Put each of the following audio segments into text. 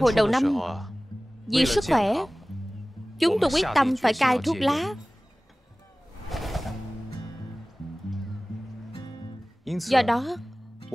Hồi đầu năm Vì sức khỏe Chúng tôi quyết tâm phải cai thuốc lá. Do đó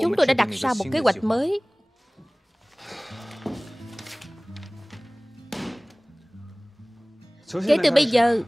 Chúng tôi đã đặt ra một kế hoạch mới. Kể từ bây giờ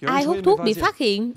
Ai hút thuốc bị phát hiện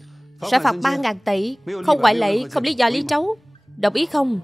Sẽ phạt 3.000 tỷ Không ngoại lệ, không lý do lý trấu Đồng ý không?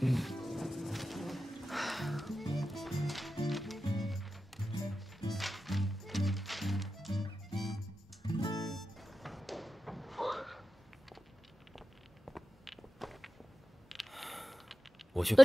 Tôi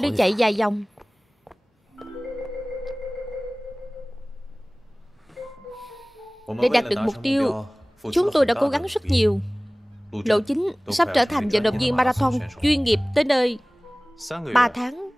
đi chạy vài vòng Để đạt được mục tiêu Chúng tôi đã cố gắng rất nhiều. Lộ chính sắp trở thành vận động viên marathon chuyên nghiệp tới nơi 3 tháng.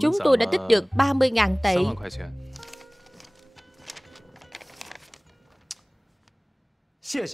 Chúng tôi đã tích được 30.000 tệ.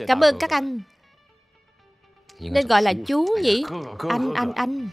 Cảm ơn các anh. Nên gọi là chú nhỉ Anh, anh, anh.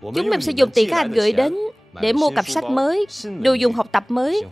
Chúng em sẽ dùng tiền các anh gửi đến Để mua cặp sách mới Đồ dùng học tập mới.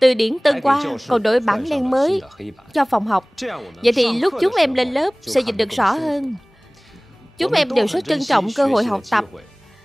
Từ điển Tân Qua còn đổi bản đen mới Cho phòng học. Vậy thì lúc chúng em lên lớp Sẽ dịch được rõ hơn. Chúng em đều rất trân trọng cơ hội học tập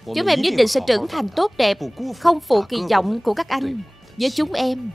Chúng em nhất định sẽ trưởng thành tốt đẹp Không phụ kỳ vọng của các anh. Với chúng em.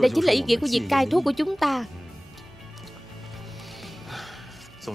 Đây chính là ý nghĩa của việc cai thuốc của chúng ta.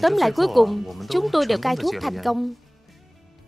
Tóm lại cuối cùng Chúng tôi đều cai thuốc thành công.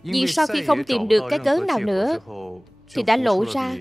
Vì sau khi không tìm được cái cớ nào nữa Thì đã lộ ra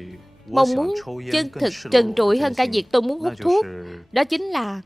Mong muốn chân thực trần trụi hơn cả việc tôi muốn hút thuốc. Đó chính là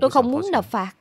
Tôi không muốn nộp phạt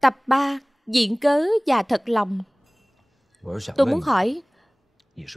Tập 3 Diện cớ và thật lòng. Tôi muốn hỏi,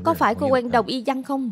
Có phải cô quen đồng y văn không?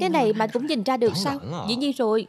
Cái này mà cũng nhìn ra được sao? Dĩ nhiên rồi.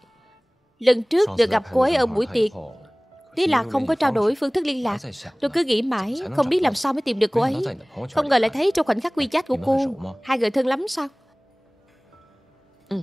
Lần trước được gặp cô ấy ở buổi tiệc Tí là không có trao đổi phương thức liên lạc. Tôi cứ nghĩ mãi, Không biết làm sao mới tìm được cô ấy. Không ngờ lại thấy trong khoảnh khắc quy chat của cô, Hai người thân lắm sao? Ừ.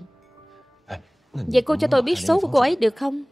Vậy cô cho tôi biết số của cô ấy được không?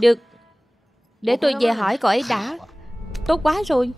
Được. Để tôi về hỏi cậu ấy đã. Tốt quá rồi.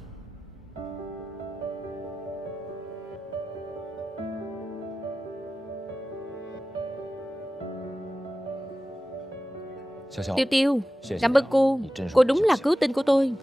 Tiêu Tiêu. Cảm ơn cô Cô đúng là cứu tinh của tôi.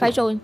Phải rồi.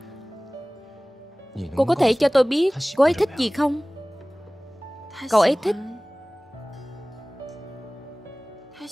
Cô có thể cho tôi biết Cô ấy thích gì không? Cậu ấy thích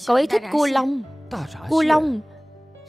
Cậu ấy thích cua long. Cua long?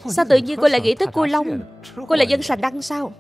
Sao tự nhiên cô lại nghĩ tới cua long? Cô là dân sành đăng sao?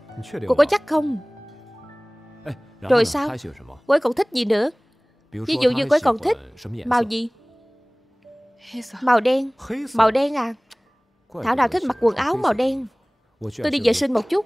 Cô có chắc không? Rồi sao? Cô ấy còn thích gì nữa? Ví dụ như cô ấy còn thích Màu gì? Màu đen. Màu đen à? Thảo nào thích mặc quần áo màu đen? Tôi đi vệ sinh một chút.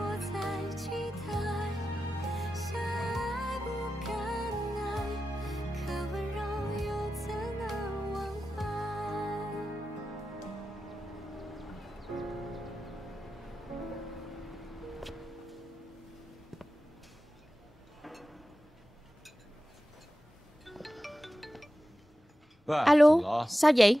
Alo, sao vậy?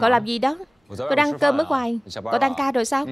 Cậu làm gì đó? Tôi đang cơm ở ngoài Cậu tăng ca rồi sao?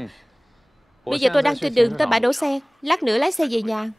Bây giờ tôi đang trên đường tới bãi đổ xe. Lát nữa lái xe về nhà.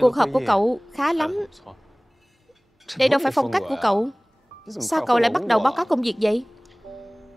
Cuộc họp của cậu khá lắm. Đây đâu phải phong cách của cậu. Sao cậu lại bắt đầu báo cáo công việc vậy?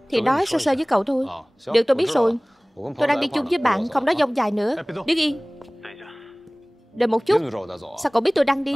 Thì nói sơ sơ với cậu thôi. Được tôi biết rồi. Tôi đang đi chung với bạn Không nói dông dài nữa. Đứng yên Đợi một chút. Sao cậu biết tôi đang đi?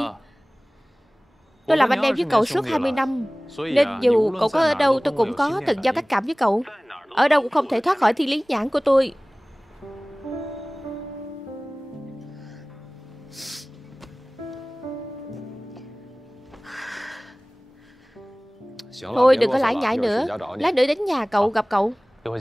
Tôi làm anh em với cậu suốt 20 năm. Nên dù cậu có ở đâu tôi cũng có từng giao cách cảm với cậu. Ở đâu cũng không thể thoát khỏi thiên lý nhãn của tôi. Thôi đừng có lải nhải nữa. Lát nữa đến nhà cậu gặp cậu.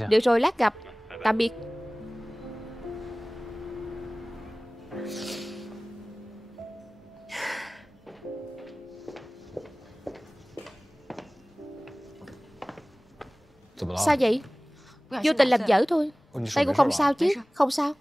Được rồi lát gặp. Tạm biệt Sao vậy? Vô tình làm dở thôi. Tay cũng không sao chứ. Không sao.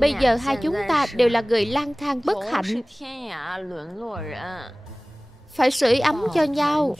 Bây giờ hai chúng ta đều là người lang thang bất hạnh. Phải sưởi ấm cho nhau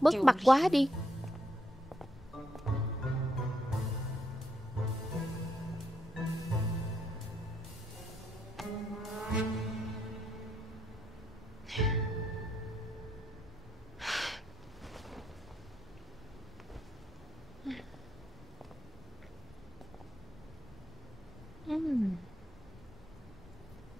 Mất mặt quá đi.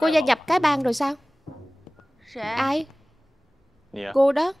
Cô gia nhập cái bang rồi sao? Ai Cô đó.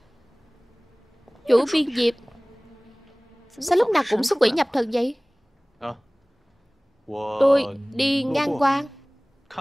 Chủ viên Diệp. Sao lúc nào cũng xuất quỷ nhập thần vậy? Tôi đi ngang qua.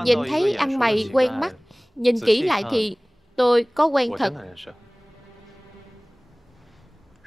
Nhìn thấy ăn mày quen mắt Nhìn kỹ lại thì Tôi có quen thật.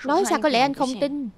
Nói sao có lẽ anh không tin?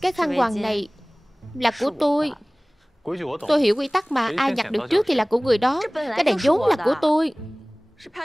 Cái khăn hoàng này Là của tôi. Tôi hiểu quy tắc mà Ai nhặt được trước thì là của người đó. Cái này vốn là của tôi.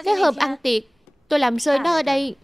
Cái hôm ăn tiệc Tôi làm rơi nó ở đây.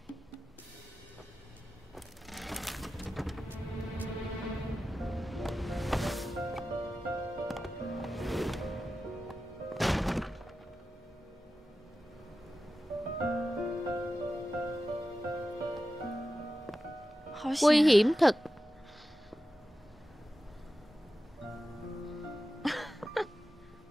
Nguy hiểm thật.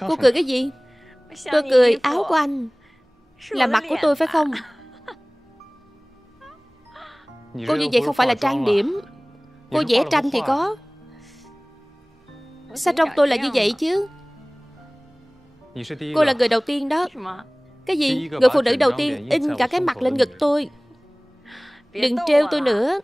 Cô cười cái gì? Tôi cười áo của anh Là mặt của tôi phải không? Cô như vậy không phải là trang điểm. Cô vẽ tranh thì có. Sao trong tôi là như vậy chứ? Cô là người đầu tiên đó. Cái gì? Người phụ nữ đầu tiên in cả cái mặt lên ngực tôi. Đừng trêu tôi nữa.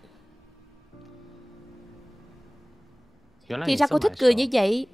Thì ra cô thích cười như vậy?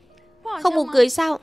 Không buồn cười sao?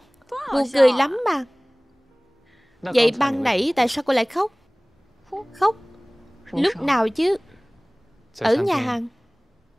Buồn cười lắm mà Vậy ban nãy tại sao cô lại khóc? Khóc. Lúc nào chứ? Ở nhà hàng.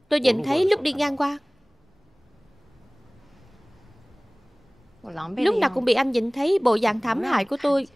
Tôi nhìn thấy lúc đi ngang qua. Lúc nào cũng bị anh nhìn thấy bộ dạng thảm hại của tôi.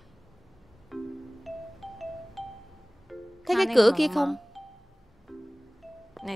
Thấy cái cửa kia không?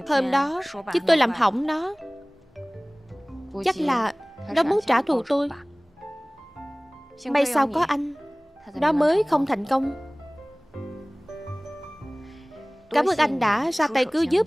Hôm đó Chứ tôi làm hỏng nó. Chắc là Nó muốn trả thù tôi. May sao có anh Nó mới không thành công. Cảm ơn anh đã ra tay cứu giúp.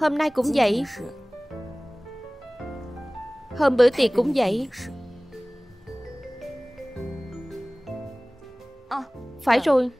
Hôm nay cũng vậy. Hôm bữa tiệc cũng vậy. Phải rồi.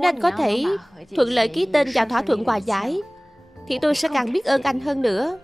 Nên có thể thuận lợi ký tên vào thỏa thuận quà giải Thì tôi sẽ càng biết ơn anh hơn nữa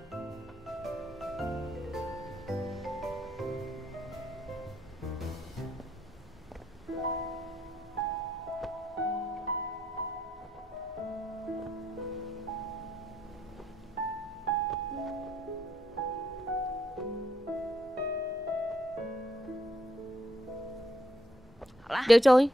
Được rồi.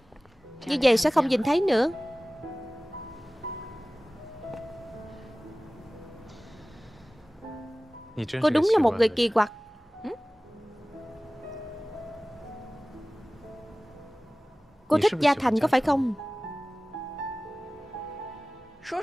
Như vậy sẽ không nhìn thấy nữa. Cô đúng là một người kỳ quặc. Cô thích Gia Thành có phải không?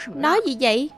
Nói gì vậy?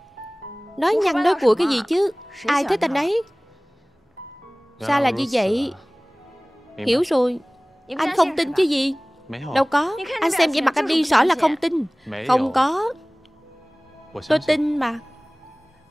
Nói nhăn nói cuội cái gì chứ? Ai thích anh ấy? Ra là như vậy? Hiểu rồi. Anh không tin chứ gì Đâu có. Anh xem vậy mặt anh đi rõ là không tin. Không có. Tôi tin mà.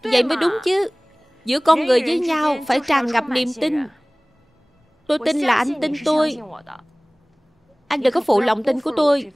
Vậy mới đúng chứ. Giữa con người với nhau Phải tràn ngập niềm tin. Tôi tin là anh tin tôi. Anh đừng có phụ lòng tin của tôi.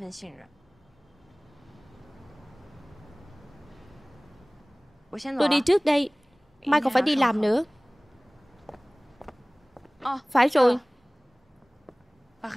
Tôi đi trước đây. Mai còn phải đi làm nữa. Phải rồi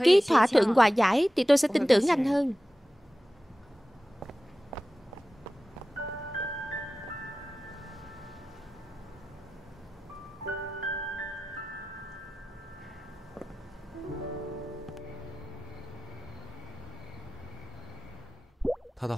Ký thỏa thuận hòa giải Thì tôi sẽ tin tưởng anh hơn.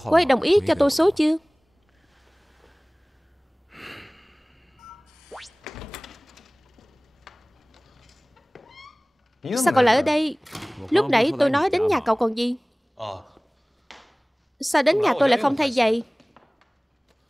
Cô ấy đồng ý cho tôi số chưa Sao cậu lại ở đây? Lúc nãy tôi nói đến nhà cậu còn gì? Sao đến nhà tôi lại không thay giày?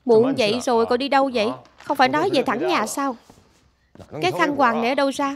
Muộn vậy rồi cậu đi đâu vậy? Không phải nói về thẳng nhà sao? Cái khăn quàng này ở đâu ra?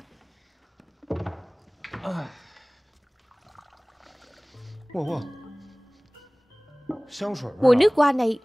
Mùi nước hoa này.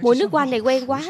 Mùi nước hoa này quen quá.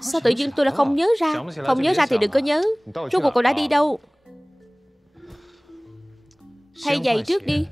Sao tự nhiên tôi lại không nhớ ra? Không nhớ ra thì đừng có nhớ. Rốt cuộc cậu đã đi đâu Thay giày trước đi.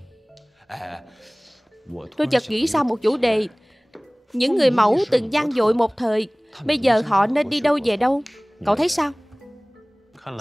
Tôi chợt nghĩ ra một chủ đề. Những người mẫu từng gian dội một thời Bây giờ họ nên đi đâu về đâu? Cậu thấy sao?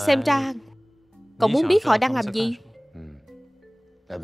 Xem ra Cậu muốn biết họ đang làm gì.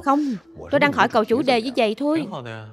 Không Tôi đang hỏi cậu chủ đề như vậy thôi.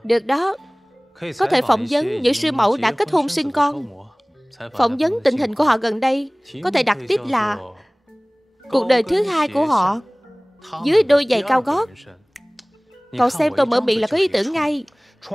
Được đó. Có thể phỏng vấn những sư mẫu đã kết hôn sinh con. Phỏng vấn tình hình của họ gần đây Có thể đặt tiếp là Cuộc đời thứ hai của họ dưới đôi giày cao gót. Cậu xem tôi mở miệng là có ý tưởng ngay.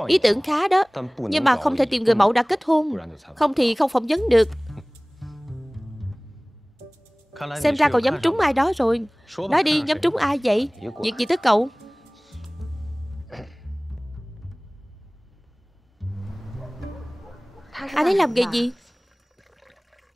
Ý tưởng khá đó Nhưng mà không thể tìm người mẫu đã kết hôn. Không thì không phỏng vấn được. Xem ra cậu nhắm trúng ai đó rồi. Nói đi nhắm trúng ai vậy? Việc gì tới cậu? Anh ấy làm nghề gì?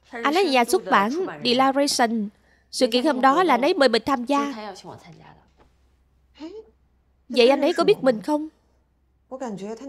Anh ấy nhà xuất bản Declaration sự kiện hôm đó là anh ấy mời mình tham gia. Vậy anh ấy có biết mình không?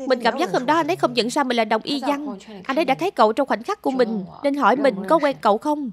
Mình cảm giác hôm đó anh ấy không nhận ra mình là đồng y văn. Anh ấy đã thấy cậu trong khoảnh khắc của mình Nên hỏi mình có quen cậu không?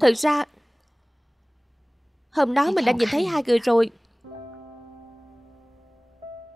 Thực ra Hôm đó mình đã nhìn thấy hai người rồi.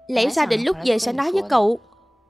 Lẽ ra định lúc về sẽ nói với cậu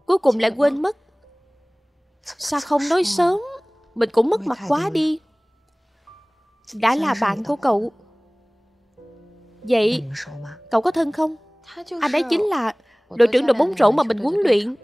Cuối cùng lại quên mất. Sao không nói sớm mình cũng mất mặt quá đi. Đã là bạn của cậu. Vậy Cậu có thân không? Anh ấy chính là Đội trưởng đội bóng rổ mà mình huấn luyện.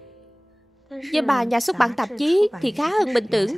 Nhưng bà nhà xuất bản tạp chí Thì khá hơn mình tưởng.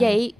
Vậy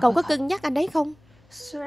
Cậu có cân nhắc anh ấy không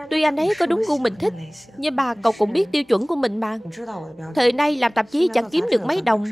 Tuy anh ấy có đúng gu mình thích, Nhưng mà cậu cũng biết tiêu chuẩn của mình mà. Thời nay làm tạp chí chẳng kiếm được mấy đồng.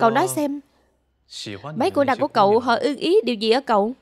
Cậu nói xem, Mấy cô nàng của cậu họ ưng ý điều gì ở cậu?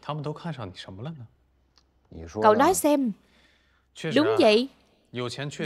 Cậu nói xem. Đúng vậy.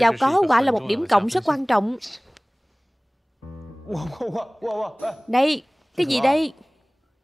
Giàu có quả là một điểm cộng rất quan trọng đây, cái gì đây?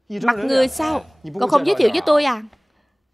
Mặt người sao? Cậu không giới thiệu với tôi à?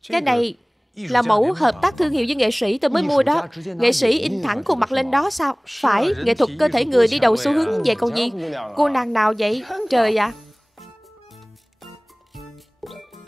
Cái này là mẫu hợp tác thương hiệu với nghệ sĩ tôi mới mua đó. Nghệ sĩ in thẳng khuôn mặt lên đó sao? Phải, nghệ thuật cơ thể người đi đầu xu hướng về còn gì? Cô nàng nào vậy? Trời ạ.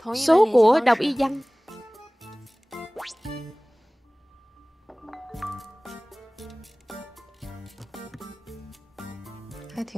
À. Số của đọc y văn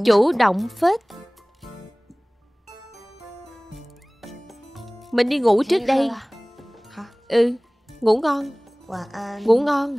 Chủ động phết. Mình đi ngủ trước đây. Ừ Ngủ ngon. Ngủ ngon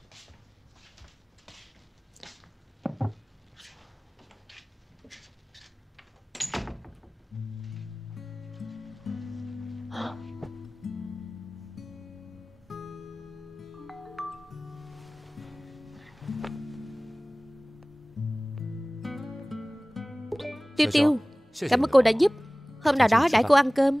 Tiêu Tiêu Cảm ơn cô đã giúp. Hôm nào đó đãi cô ăn cơm.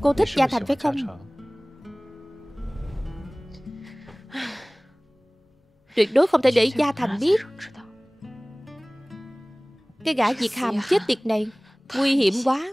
Cô thích Gia Thành phải không? Tuyệt đối không thể để Gia Thành biết. Cái gã diệt hàm chết tiệt này Nguy hiểm quá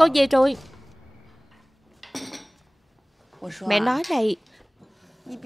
con về rồi. Mẹ nói này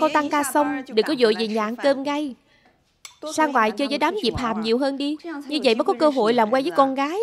Con tăng ca xong Đừng có vội về nhà ăn cơm ngay. Sang ngoài chơi với đám dịp hàm nhiều hơn đi. Như vậy mới có cơ hội làm quen với con gái.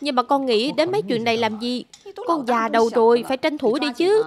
Nhưng mà con nghĩ đến mấy chuyện này làm gì? Con già đầu rồi Phải tranh thủ đi chứ.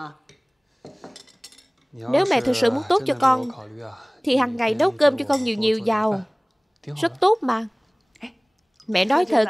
Nếu mẹ thực sự muốn tốt cho con Thì hàng ngày nấu cơm cho con nhiều nhiều vào. Rất tốt mà. Mẹ nói thật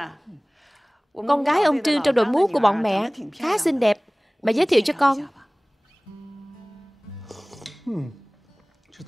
con gái ông Trương trong đội múa của bọn mẹ Khá xinh đẹp. Bà giới thiệu cho con.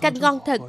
Canh ngon thật.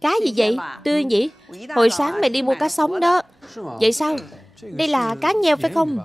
Cá gì vậy? Tươi nhỉ? Hồi sáng mẹ đi mua cá sống đó. Vậy sao? Đây là cá nheo phải không?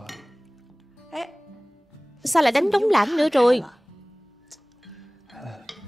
Sao lại đánh trống lãng nữa rồi?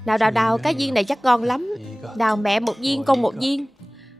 Nào đào đào, cá viên này chắc ngon lắm. Nào mẹ một viên, con một viên.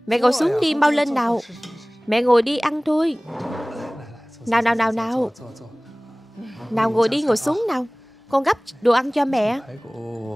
Mẹ ngồi xuống đi, mau lên nào. Mẹ ngồi đi ăn thôi nào nào nào nào. Nào ngồi đi, ngồi xuống nào. Con gấp đồ ăn cho mẹ.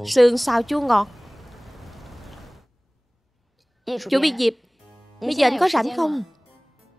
Sườn xào chua ngọt. Chủ biên Diệp, Bây giờ anh có rảnh không?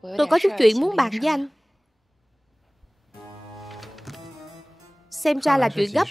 Tôi có chút chuyện muốn bàn với anh. Xem ra là chuyện gấp.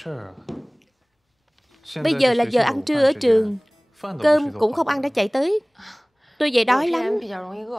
Bây giờ là giờ ăn trưa ở trường. Cơm cũng không ăn đã chạy tới. Tôi vậy đói lắm.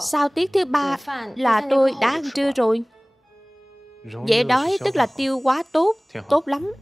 Sao tiết thứ ba là tôi đã ăn trưa rồi? Dễ đói tức là tiêu quá tốt Tốt lắm.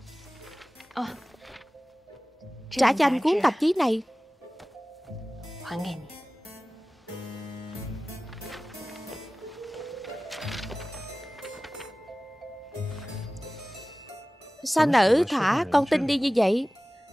Trả cho anh cuốn tạp chí này. Sao nở thả con tin đi như vậy?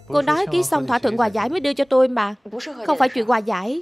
Cô nói ký xong thỏa thuận hòa giải mới đưa cho tôi mà. Không phải chuyện hòa giải.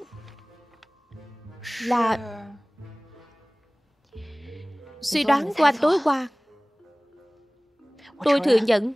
Là Suy đoán của anh tối qua. Tôi thừa nhận.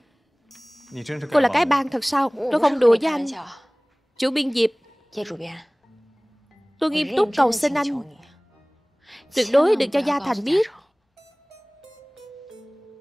Cô là cái bang thật sao? Tôi không đùa với anh. Chủ biên Diệp. Tôi nghiêm túc cầu xin anh. Tuyệt đối đừng cho Gia Thành biết.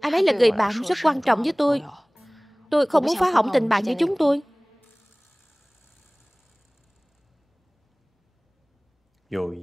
Anh ấy là người bạn rất quan trọng với tôi. Tôi không muốn phá hỏng tình bạn với chúng tôi.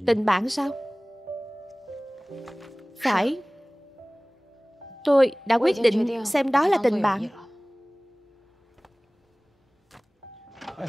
Tình bạn sao? Phải. Tôi đã quyết định xem đó là tình bạn.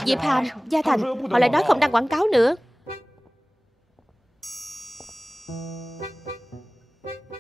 Diệp Hàm, Gia Thành Họ lại nói không đăng quảng cáo nữa.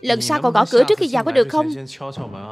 Lần sau còn gõ cửa trước khi vào có được không?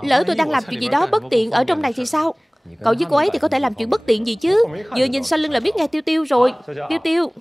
Lỡ tôi đang làm chuyện gì đó bất tiện Ở trong này thì sao? Cậu với cô ấy thì có thể làm chuyện bất tiện gì chứ? Vừa nhìn sau lưng là biết nghe Tiêu Tiêu rồi. Tiêu Tiêu.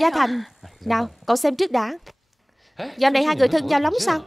Gia Thành Nào cậu xem trước đã Dạo này hai người thân nhau lắm sao?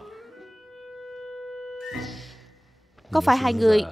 Có phải hai người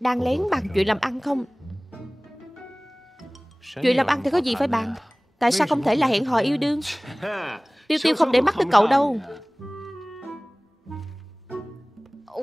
Đang lén bàn chuyện làm ăn không? Chuyện làm ăn thì có gì phải bàn? Tại sao không thể là hẹn hò yêu đương? Tiêu tiêu không để mắt tới cậu đâu.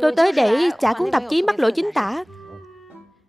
Tôi tới để trả cuốn tạp chí mắc lỗi chính tả.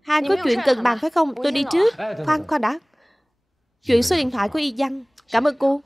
Hai anh có chuyện cần bàn phải không? Tôi đi trước. Khoan khoan đã. Chuyện số điện thoại của Y Văn. Cảm ơn cô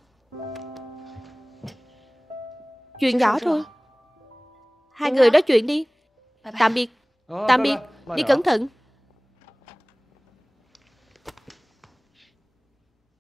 Chuyện nhỏ thôi. Hai người nói chuyện đi. Tạm biệt. Tạm biệt. Đi cẩn thận.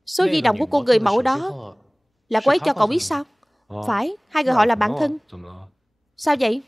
Số di động của cô người mẫu đó Là cô ấy cho cậu biết sao? Phải Hai người họ là bạn thân. Sao vậy?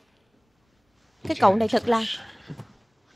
Cái cậu này thật là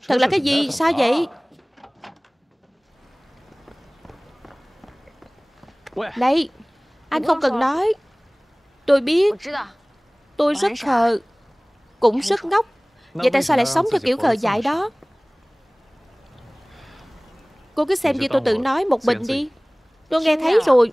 Thật là cái gì? Sao vậy? Này Anh không cần nói. Tôi biết Tôi rất khờ. Cũng rất ngốc. Vậy tại sao lại sống theo kiểu khờ dại đó? Cô cứ xem như tôi tự nói một mình đi. Tôi nghe thấy rồi.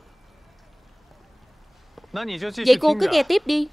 Vậy cô cứ nghe tiếp đi.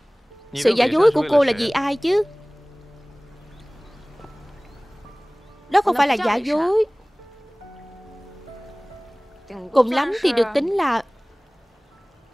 Sự giả dối của cô là vì ai chứ? Đó không phải là giả dối. Cùng lắm thì được tính là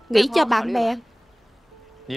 Nghĩ cho bạn bè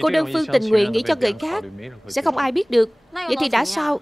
Cô đơn phương tình nguyện nghĩ cho người khác. Sẽ không ai biết được. Vậy thì đã sao?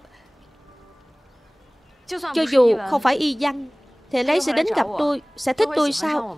Cho dù không phải y văn Thì lấy sẽ đến gặp tôi Sẽ thích tôi sao?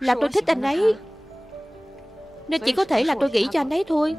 Là tôi thích anh ấy. Nên chỉ có thể là tôi nghĩ cho anh ấy thôi.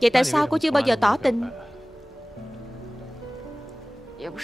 Vậy tại sao cô chưa bao giờ tỏ tình?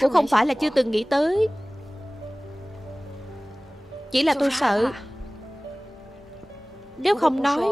Cũng không phải là chưa từng nghĩ tới Chỉ là tôi sợ. Nếu không nói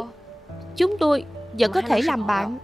Chúng tôi vẫn có thể làm bạn.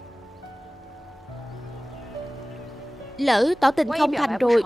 Lỡ tỏ tình không thành rồi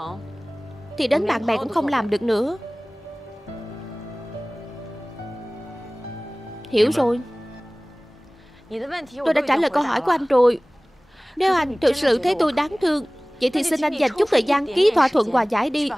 Thì đến bạn bè cũng không làm được nữa. Hiểu rồi. Tôi đã trả lời câu hỏi của anh rồi. Nếu anh thực sự thấy tôi đáng thương Vậy thì xin anh dành chút thời gian ký thỏa thuận hòa giải đi.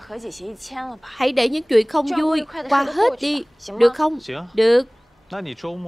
Hãy để những chuyện không vui qua hết đi. Được không? Được.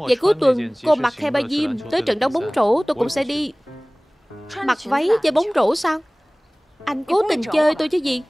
Vậy cuối tuần cô mặc khe ba diêm Tới trận đấu bóng rổ tôi cũng sẽ đi. Mặc váy chơi bóng rổ sao? Anh cố tình chơi tôi chứ gì?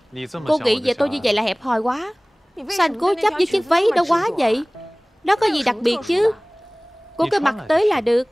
Cô nghĩ về tôi như vậy là hẹp hòi quá. Sao anh cố chấp với chiếc váy đó quá vậy? Nó có gì đặc biệt chứ? Cô cứ mặc tới là được.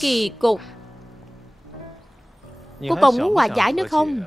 Kỳ cục Cô còn muốn hòa giải nữa không?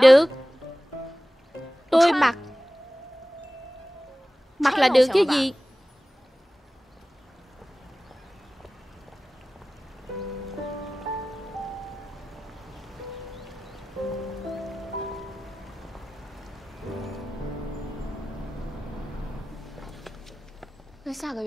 Được. Tôi mặc. Mặc là được chứ gì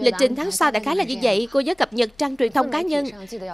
Lịch trình tháng sau đại khái là như vậy Cô nhớ cập nhật trang truyền thông cá nhân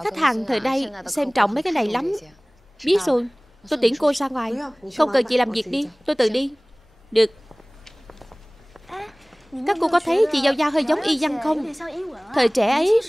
Khách hàng thời nay xem trọng mấy cái này lắm Biết rồi Tôi tiễn cô ra ngoài Không cần chị làm việc đi Tôi tự đi Được Các cô có thấy chị Giao Giao hơi giống y văn không Thời trẻ ấy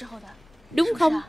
Đúng không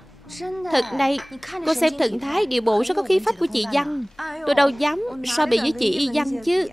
Thật này Cô xem thần thái điệu bộ rất có khí phách của chị Văn Tôi đâu dám so bị với chị y văn chứ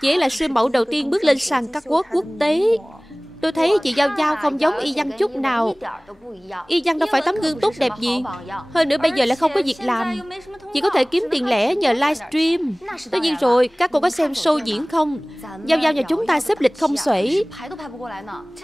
Chị ấy là sư mẫu đầu tiên bước lên sàn các quốc quốc tế Tôi thấy chị Giao Giao không giống Y Văn chút nào. Y Văn đâu phải tấm gương tốt đẹp gì. Hơn nữa bây giờ lại không có việc làm. Chỉ có thể kiếm tiền lẻ nhờ livestream. Tất nhiên rồi, các cô có xem show diễn không? Giao Giao nhà chúng ta xếp lịch không xuể.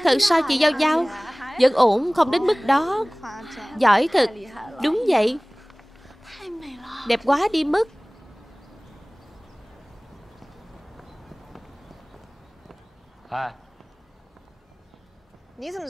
Thật sao chị Giao Giao? Vẫn ổn, không đến mức đó. Giỏi thật. Đúng vậy. Đẹp quá đi mất.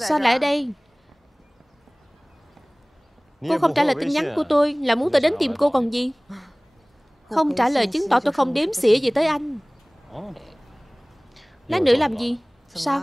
Sao lại ở đây? Cô không trả lời tin nhắn của tôi Là muốn tôi đến tìm cô còn gì? Không trả lời chứng tỏ tôi không đếm xỉa gì tới anh. Lát nữa làm gì? Sao?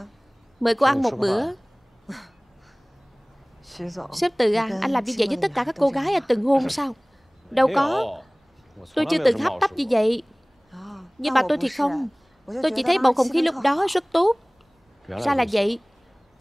Mời cô ăn một bữa. Sếp từ à Anh làm như vậy với tất cả các cô gái anh từng hôn sao? Đâu có. Tôi chưa từng hấp tấp như vậy. Nhưng mà tôi thì không. Tôi chỉ thấy bầu không khí lúc đó rất tốt. Ra là vậy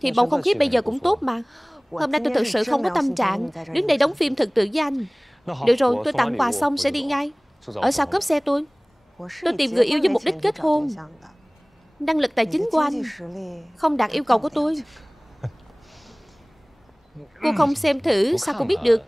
thì bầu không khí bây giờ cũng tốt mà. Hôm nay tôi thực sự không có tâm trạng Đứng đây đóng phim thực tự với anh. Được rồi tôi tặng quà xong sẽ đi ngay. Ở sau cốp xe tôi. Tôi tìm người yêu với mục đích kết hôn. Năng lực tài chính của anh Không đạt yêu cầu của tôi. Cô không xem thử Sao cô biết được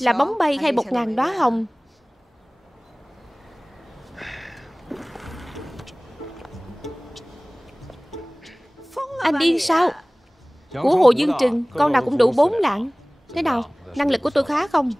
Là bóng bay hay một ngàn đóa hồng? Anh điên sao? Của Hồ Dương Trừng Con nào cũng đủ bốn lạng. Thế nào Năng lực của tôi khá không?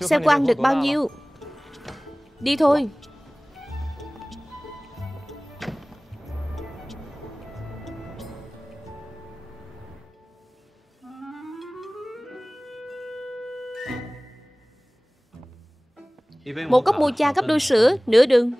Xem cô ăn được bao nhiêu? Đi thôi Một cốc mocha gấp đôi sữa, nửa đường.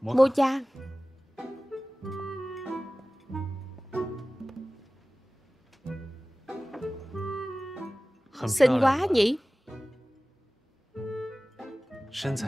Mocha Xinh quá nhỉ.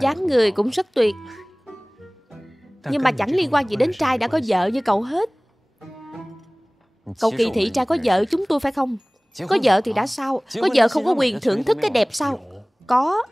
Dáng người cũng rất tuyệt. Nhưng mà chẳng liên quan gì đến trai đã có vợ như cậu hết. Cậu kỳ thị trai có vợ chúng tôi phải không? Có vợ thì đã sao? Có vợ không có quyền thưởng thức cái đẹp sao? có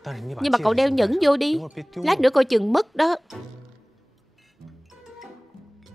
nhưng mà cậu đeo nhẫn vô đi. lát nữa coi chừng mất đó.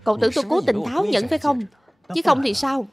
Cậu tưởng tôi cố tình tháo nhẫn phải không? Chứ không thì sao?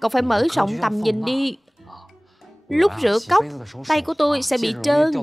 Cậu phải mở rộng tầm nhìn đi. Lúc rửa cốc, tay của tôi sẽ bị trơn,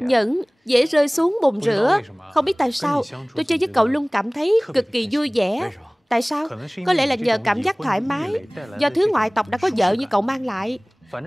nhẫn, dễ rơi xuống bồn rửa. Không biết tại sao, tôi chơi với cậu luôn cảm thấy cực kỳ vui vẻ. Tại sao? Có lẽ là nhờ cảm giác thoải mái, do thứ ngoại tộc đã có vợ như cậu mang lại.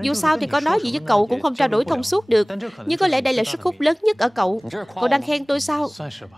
Dù sao thì có nói gì với cậu cũng không trao đổi thông suốt được. Nhưng có lẽ đây là sức hút lớn nhất ở cậu. Cậu đang khen tôi sao?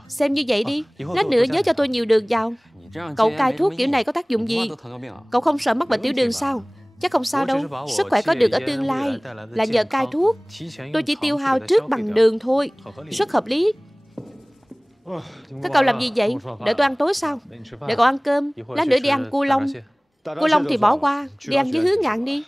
Xem như vậy đi. Lát nữa nhớ cho tôi nhiều đường vào. Cậu cai thuốc kiểu này có tác dụng gì? Cậu không sợ mắc bệnh tiểu đường sao? Chắc không sao đâu. Sức khỏe có được ở tương lai. Là nhờ cai thuốc. Tôi chỉ tiêu hao trước bằng đường thôi. Rất hợp lý các cậu làm gì vậy? Để tôi ăn tối sao Để cậu ăn cơm. Lát nữa đi ăn cua lông. Cua lông thì bỏ qua. Đi ăn với hứa ngạn đi.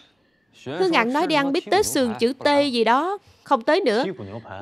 Hứa ngạn nói đi ăn bít tết sườn chữ T gì đó. Không tới nữa.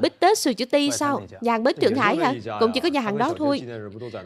Bít tết sườn chữ T sao? Nhà hàng bến Thượng Hải hả? Cũng chỉ có nhà hàng đó thôi.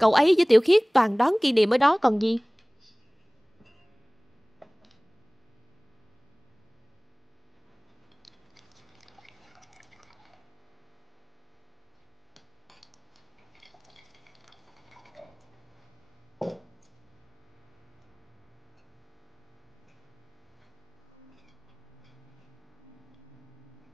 Cậu ấy với Tiểu Khiết toàn đón kỷ niệm ở đó còn gì?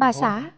Bà xã?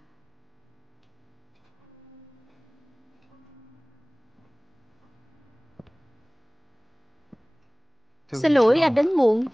Xin lỗi anh đến muộn.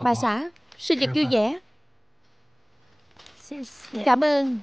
Bà xã Sinh nhật vui vẻ. Cảm ơn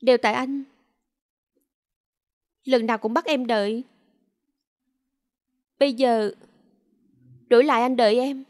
Đều tại anh. Lần nào cũng bắt em đợi. Bây giờ, Đổi lại anh đợi em.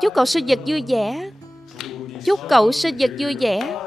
Chúc cậu sinh nhật vui vẻ. Chúc cậu sinh nhật vui vẻ.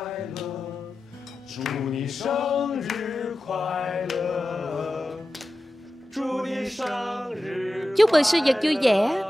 Chúc mừng sinh nhật vui vẻ.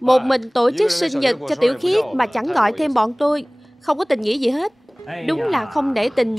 Một mình tổ chức sinh nhật cho Tiểu Khiết Mà chẳng gọi thêm bọn tôi. Không có tình nghĩa gì hết. Đúng là không để tình.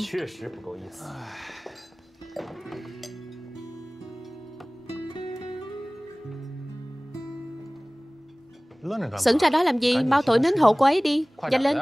Sững ra đó làm gì? Mau thổi nến hộ cô ấy đi. Nhanh lên.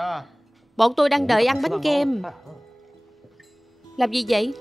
Bọn tôi đang đợi ăn bánh kem. Làm gì vậy?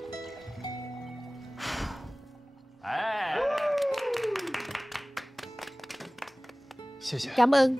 Cảm ơn.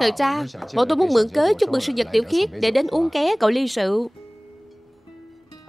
Thật ra Bọn tôi muốn mượn cớ chúc mừng sinh nhật tiểu khiết Để đến uống ké cậu ly rượu.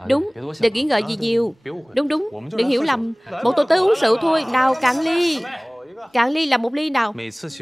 Đúng, đừng nghĩ ngợi gì nhiều. Đúng đúng, đừng hiểu lầm. Bọn tôi tới uống rượu thôi Nào cạn ly. Cạn ly là một ly nào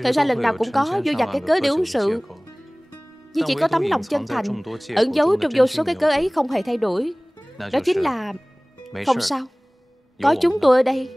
Thật ra lần nào cũng có vô dặt cái cớ để uống rượu Nhưng chỉ có tấm lòng chân thành Ẩn giấu trong vô số cái cớ ấy không hề thay đổi Đó chính là Không sao Có chúng tôi ở đây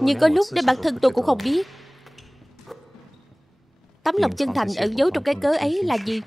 Nhưng có lúc đến bản thân tôi cũng không biết Tấm lòng chân thành ẩn giấu trong cái cớ ấy là gì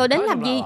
Cậu đến làm gì?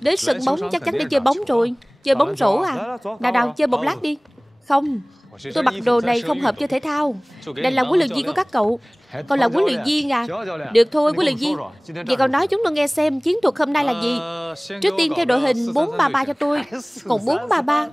Đến sân bóng chắc chắn đi chơi bóng rồi. Chơi bóng rổ à? Nào nào chơi một lát đi. Không Tôi mặc đồ này không hợp cho thể thao. Đây là huấn luyện viên của các cậu. Còn là huấn luyện viên à? Được thôi huấn luyện viên. Vậy cậu nói chúng tôi nghe xem chiến thuật hôm nay là gì. Trước tiên theo đội hình 433 cho tôi. Còn 433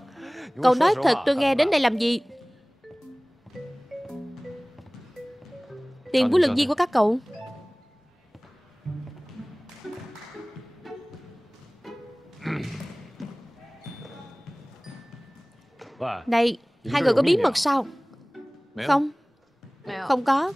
Cậu nói thật tôi nghe đến đây làm gì? Tiền huấn luyện viên của các cậu Này Hai người có bí mật sao? Không Không có.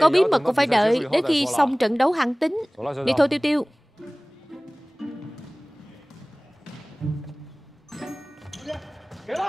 Có bí mật cũng phải đợi Đến khi xong trận đấu hẳn tính. Đi thôi tiêu tiêu.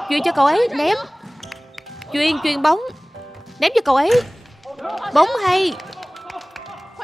Chuyên cho cậu ấy ném. Chuyên chuyên bóng. Ném cho cậu ấy. Bóng hay.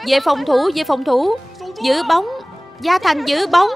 Về phòng thủ Về phòng thủ. Giữ bóng. Gia Thành giữ bóng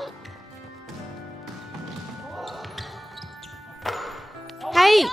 Hay.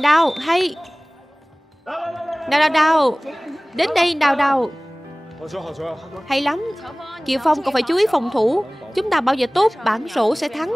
Đào hay. Đào đào đào. Đến đây, đào đào. Hay lắm. Kiều Phong còn phải chú ý phòng thủ. Chúng ta bảo vệ tốt, bản sổ sẽ thắng.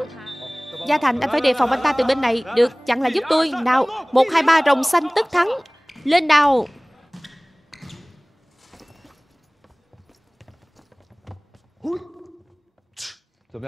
Gia Thành, anh phải đề phòng anh ta từ bên này. Được chẳng là giúp tôi. Nào, một, hai, ba, rồng xanh tức thắng. Lên đào.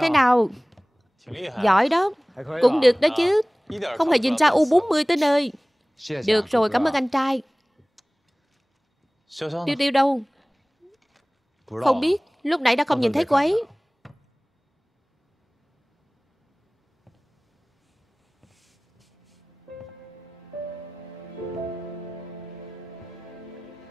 Thế nào? Giỏi đó. Cũng được đó chứ không hề nhìn ra U40 tới nơi Được rồi cảm ơn anh trai. Tiêu tiêu đâu? Không biết Lúc nãy đã không nhìn thấy cô ấy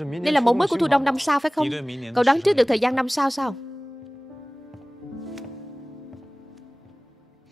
đây là mẫu mới của thu đông năm sau phải không? Cậu đoán trước được thời gian năm sau sao?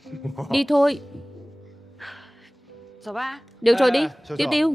Đi thôi. Được rồi đi Tiêu tiêu.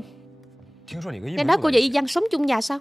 Nghe nói cô và Y Văn sống chung nhà sao?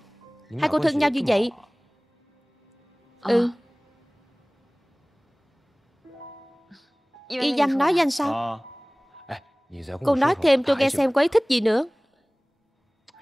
Hai cô thân nhau như vậy. Ừ. Y Văn nói với anh sao? Cô nói thêm tôi nghe xem cô ấy thích gì nữa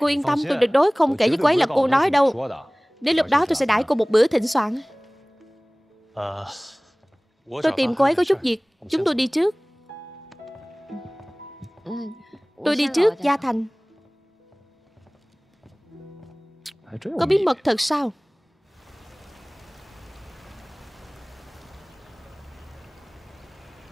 Cô yên tâm tôi tuyệt đối không kể với cô ấy là cô nói đâu. Đến lúc đó tôi sẽ đãi cô một bữa thịnh soạn. Tôi tìm cô ấy có chút việc. Chúng tôi đi trước. Tôi đi trước Gia Thành. Có bí mật thật sao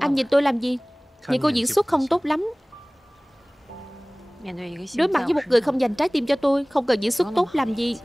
Anh nhìn tôi làm gì? Nhìn cô diễn xuất không tốt lắm. Đối mặt với một người không dành trái tim cho tôi Không cần diễn xuất tốt làm gì?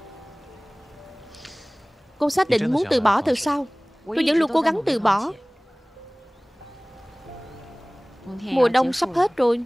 Cô xác định muốn từ bỏ thật sao Tôi vẫn luôn cố gắng từ bỏ. Mùa đông sắp hết rồi.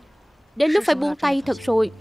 Đến lúc phải buông tay thật rồi.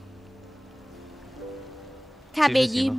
Kha Bê Diêm.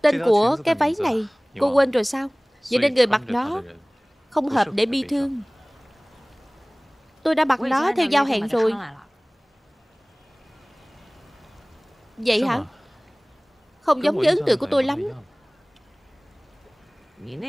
Tên của cái váy này. Cô quên rồi sao? Vậy nên người mặc nó không hợp để bi thương. Tôi đã mặc nó theo giao hẹn rồi. Vậy hả? Không giống với ấn tượng của tôi lắm.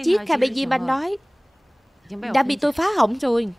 Chiếc Kabejim anh nói Đã bị tôi phá hỏng rồi.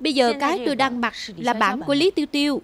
Bây giờ cái tôi đang mặc Là bản của Lý Tiêu Tiêu.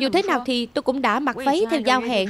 Dù thế nào thì tôi cũng đã mặc váy theo giao hẹn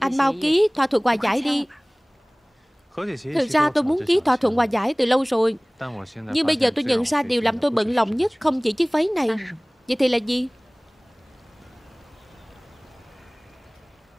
Anh mau ký thỏa thuận quà giải đi Thực ra tôi muốn ký thỏa thuận hòa giải từ lâu rồi. Nhưng bây giờ tôi nhận ra điều làm tôi bận lòng nhất Không chỉ chiếc váy này. Vậy thì là gì?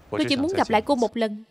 Tôi chỉ muốn gặp lại cô một lần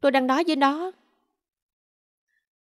Tôi đang nói với nó.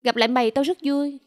Gặp lại mày tao rất vui.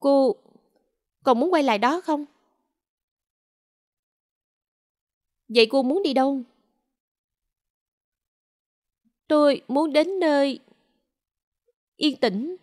Cô còn muốn quay lại đó không? Vậy cô muốn đi đâu? Tôi muốn đến nơi yên tĩnh,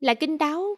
là kinh đáo.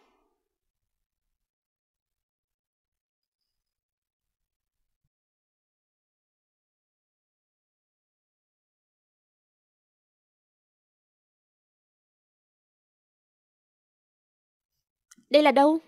Đây là đâu?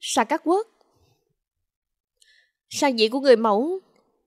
sàn Cát Quốc. Sàn diện của người mẫu,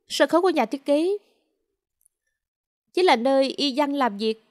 sân khấu của nhà thiết kế. Chính là nơi y văn làm việc.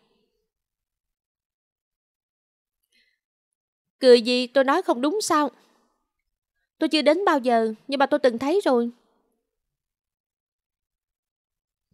Cười gì tôi nói không đúng sao? Tôi chưa đến bao giờ, nhưng mà tôi từng thấy rồi.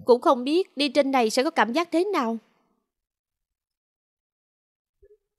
Cũng không biết đi trên này sẽ có cảm giác thế nào.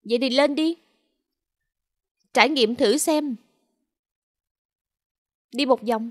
Vậy thì lên đi. Trải nghiệm thử xem. Đi một vòng.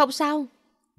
Không sao.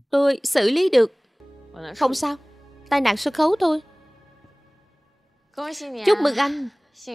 Tôi xử lý được. Không sao. Tai nạn sân khấu thôi. Chúc mừng anh.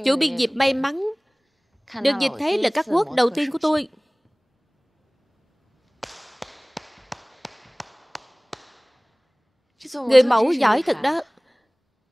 Chủ biên dịp may mắn. Được nhìn thấy là các quốc đầu tiên của tôi. Người mẫu giỏi thật đó.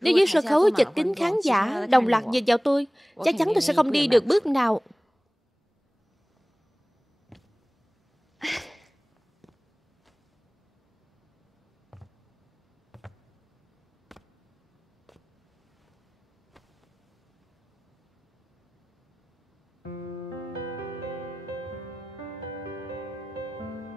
Nếu dưới sân khấu chật kính khán giả Đồng loạt nhìn vào tôi Chắc chắn tôi sẽ không đi được bước nào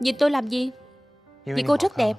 Nhìn tôi làm gì? Vì cô rất đẹp.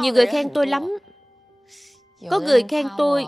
Nhiều người khen tôi lắm. Có người khen tôi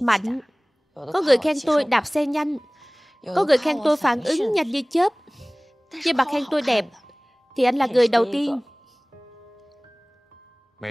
mạnh. Có người khen tôi đạp xe nhanh. Có người khen tôi phản ứng nhanh như chớp. Nhưng mà khen tôi đẹp Thì anh là người đầu tiên.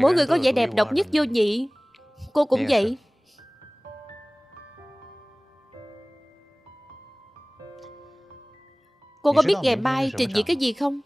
Mỗi người có vẻ đẹp độc nhất vô nhị. Cô cũng vậy Cô có biết ngày mai trình diễn cái gì không?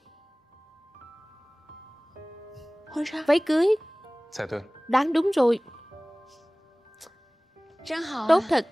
Váy cưới. Đáng đúng rồi. Tốt thật.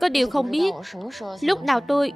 Có điều không biết Lúc nào tôi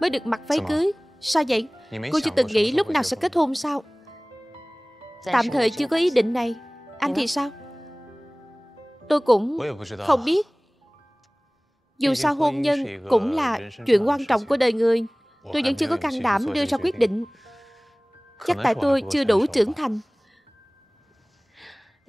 Mới được mặc váy cưới? Sao vậy? Cô chưa từng nghĩ lúc nào sẽ kết hôn sao? Tạm thời chưa có ý định này. Anh thì sao? Tôi cũng không biết dù sao hôn nhân cũng là chuyện quan trọng của đời người. Tôi vẫn chưa có can đảm đưa ra quyết định. Chắc tại tôi chưa đủ trưởng thành.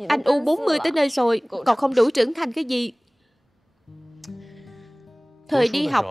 Anh U40 tới nơi rồi Còn không đủ trưởng thành cái gì? Thời đi học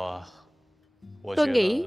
Tôi nghĩ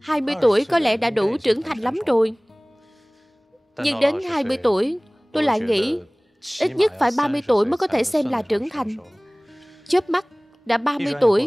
20 tuổi có lẽ đã đủ trưởng thành lắm rồi. Nhưng đến 20 tuổi Tôi lại nghĩ Ít nhất phải 30 tuổi mới có thể xem là trưởng thành. Chớp mắt đã 30 tuổi.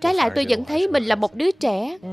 Trái lại tôi vẫn thấy mình là một đứa trẻ. Ừ.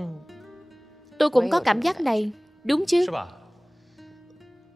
Tôi cũng có cảm giác này Đúng chứ?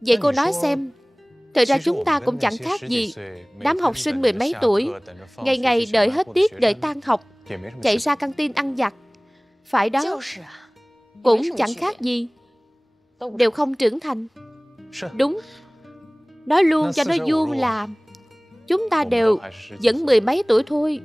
Vậy cô nói xem Thật ra chúng ta cũng chẳng khác gì Đám học sinh mười mấy tuổi Ngày ngày đợi hết tiết đợi tan học Chạy ra căng tin ăn giặt. Phải đó Cũng chẳng khác gì. Đều không trưởng thành. Đúng. Nói luôn cho nó vuông là Chúng ta đều vẫn mười mấy tuổi thôi.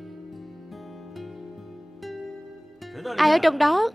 Ai ở trong đó?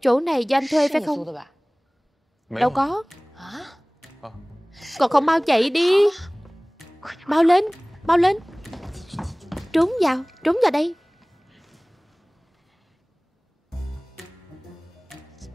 Chỗ này do anh thuê phải không? Đâu có. Còn không mau chạy đi. Mau lên Mau lên. Trốn vào Trốn vào đây.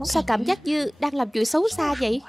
Sao cảm giác như đang làm chuyện xấu xa vậy?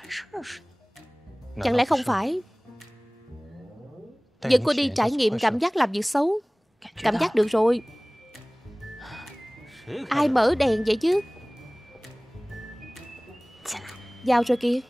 Chẳng lẽ không phải? Dẫn cô đi trải nghiệm cảm giác làm việc xấu. Cảm giác được rồi. Ai mở đèn vậy chứ? Giao rồi kia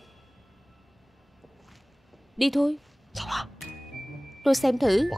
Đi thôi. Tôi xem thử.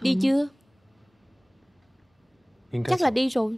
Đi chưa? Chắc là đi rồi.